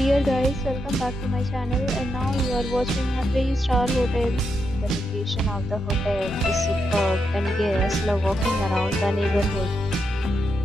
Dear guys, welcome back to my channel and now you are watching a 3-star hotel. The location of the hotel is superb and guests love walking around the neighborhood.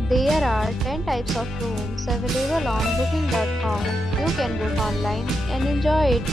There are 10 types of rooms available on booking.com. You can book online and enjoy it.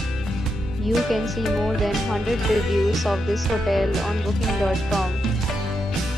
You can see more than 100 reviews of this hotel on booking.com.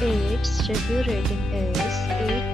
Its review rating is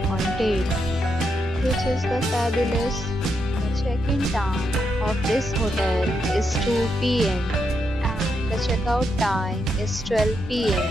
8.8, which is the fabulous. Time of this hotel is 2 p.m. and the checkout time is 12 p.m.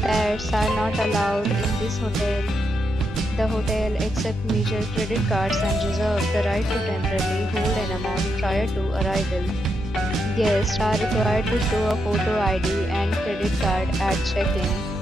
Pets are not allowed in this hotel. The hotel accepts major credit cards and reserves the right to temporarily hold an amount prior to arrival. Guests are required to show a photo ID and credit card at check-in.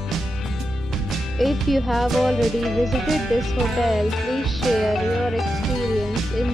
If you have already visited this hotel, please